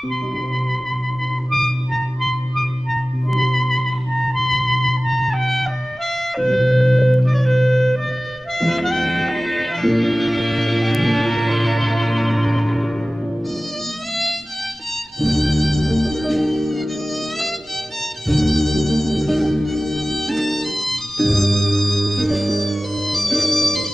เ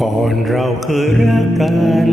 ก่อนเราเคยรักกัน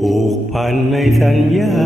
ผูกพันในสัญญา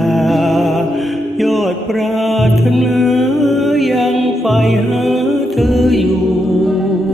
ยอดปรารถนายังใฝ่หาเธออยู่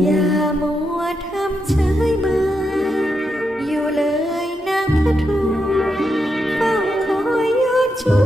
อย่ามัวทำเฉยเมยอยู่เลยนางพระทูเฝ้าคอยยอดชู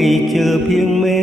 ไม่เจอเพียงแม้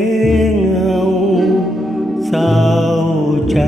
เงาเศร้าใจ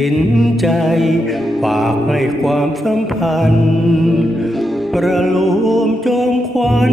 เห็นใจ ฝากให้ความสัมพันธ์ ประโลมจอมขวัญ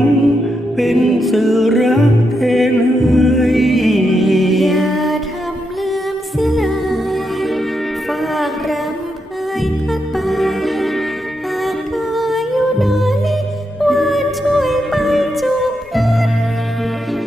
เป็นสื่อรักเทนให้อย่าทำลืมเสียเลยฝากรำเพยพัดไปหากเธออยู่ไหนวานช่วยไปจูบพลัน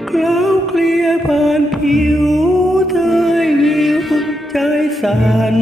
คล้าวเคลียร์ผ่านผิวเธอวิวใจ สัน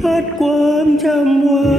พัดความจำหวา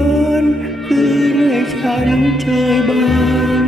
นคืนให้ฉันเชยบาน